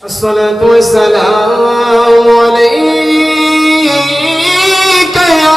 الصلاة والسلام عليك يا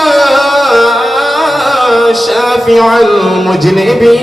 شافع المذنبين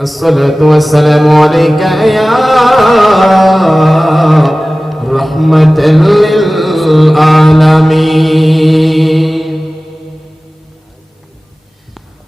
الصلاة والسلام عليك يا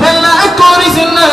হেলা করিস না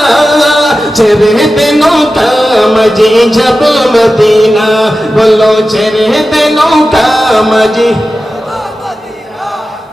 ছেড়ে দে নৌকা মাঝি যাব মদিনা বলো ছেড়ে দে নৌকা মাঝি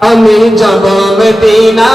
আমি যাব মদিনা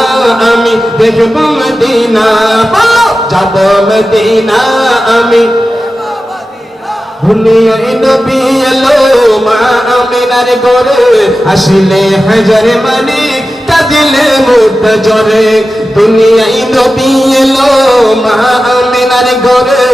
আমি দেখব মদিনা বলো যাব মদিনা আমি দুনিয়ায় নবী এলো মা আমিনার ঘরে আসিলে হাজার মানে কাঁদিলে মুক্ত জরে দুনিয়ায় নবী এলো মা আমিনার ঘরে।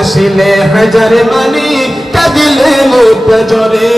আসিলে হাজার মানে কাঁদিলে মুক্ত জরে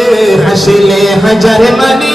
আসিলে হাজার মানে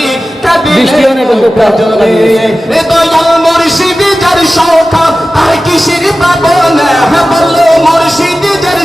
এ দয়াল মুর্শিদি যার তার কিসের মুর্শিদি যার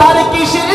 তার কিসের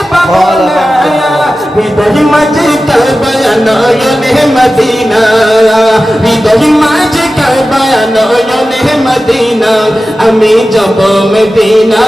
হৃদয় মাঝে কারবায়া নয়নে মদিনা। হৃদয় মাঝে কারবায়া নয়নে মদিনা, আমি যাব মদিনা,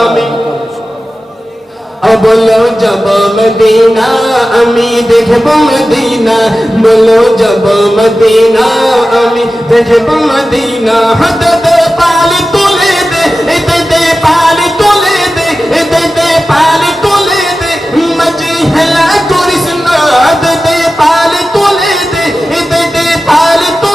আমি বলো যাব মদিনা, আমি দেখব মদিনা, বলো যাব মদিনা, আমি দেখব মদিনা হাত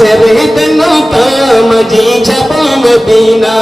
দে নৌকা মজি যাব মদিনা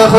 আহ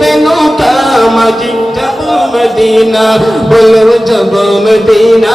দে নৌকা মজি যাব মদিনা বলো যাব মদিনা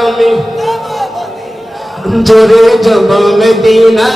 আমি জোরে যাব মদিনা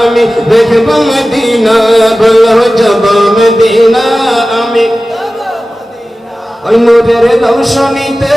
আমি দেখব মদিনা বলো যাব মদিনা আমি নূরের রৌশনীতে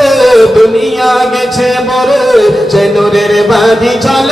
দুনিয়া গেছে বড় সে নূরের বাদি চলে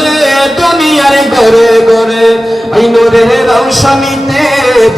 দুনিয়ার গরে ওই রৌশনীতে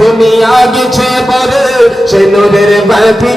দুনিয়া গেছে বড় সে নূরের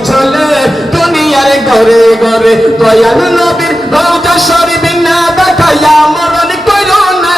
চলে দুনিয়ার গরে গরে দয়াল নবীর রওজা শরীফ না দেখায়া মরণ কইরো না।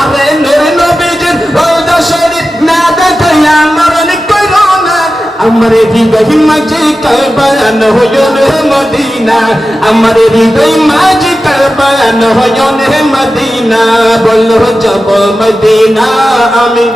আরে নূর শরীফ না দেখায়া মরণ কইরো না। আমার হৃদয় মাঝে হইন মদিনা। আমার হৃদয় মাঝে কারবান হইন মদিনা বল যাব মদিনা আমি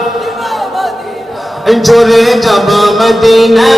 জোরে যাব মদিনা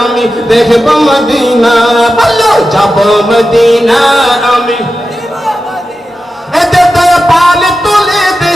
আমি দেখব মদিনা বলল যাব মদিনা আমি এতে তো পাল তুলে দে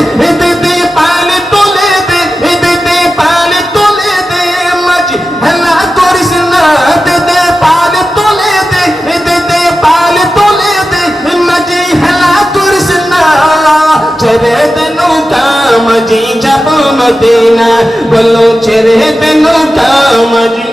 মদিনা, বলো ছেড়ে দে নৌকা মাঝি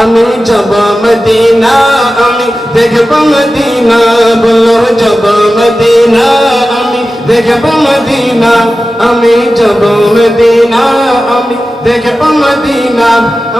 আমি যাব মদিনা, আমি দেখব মদিনা, বলো যাব মদিনা, আমি দেখব মদিনা। আমি যাব মদিনা, আমি দেখব মদিনা,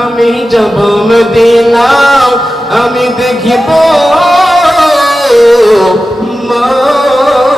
আমি যাব মদিনা, আমি দেখিব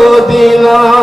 মদিনা।